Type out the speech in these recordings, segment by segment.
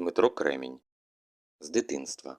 Дмитро Кремінь З дитинства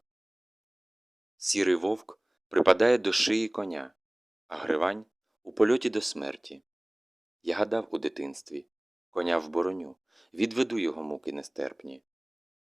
Сірий вовк припадає до шиї коня, а гривань у польоті до смерті. Я гадав у дитинстві, коня в бороню, відведу його муки нестерпні.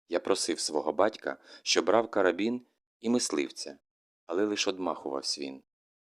Я просив свого батька, що брав карабін і мисливця, але лиш одмахувався він.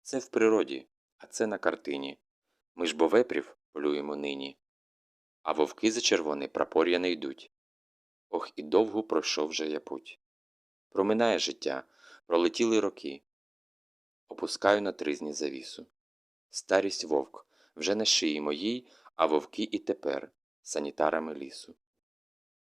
Це в природі, а це на картині. Ми ж бо вепрів полюємо нині, а вовки за червоний прапор'я не йдуть. Ох, і довго пройшов же я путь. Проминає життя, пролетіли роки. Опускаю на тризні завісу. Старість вовк вже не шиї моїй, а вовки і тепер санітарами лісу.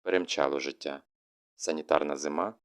Перемчало життя. Санітарна зима,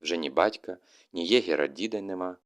вже ні батька, ні єгера діда нема,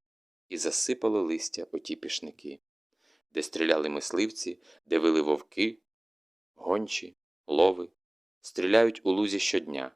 і засипало листя оті пішники, де стріляли мисливці, де вили вовки, гончі, лови, стріляють у лузі щодня,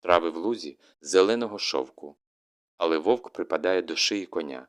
трави в лузі зеленого шовку, але вовк припадає до шиї коня.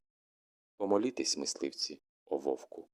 Помолітесь, мисливці, о вовку.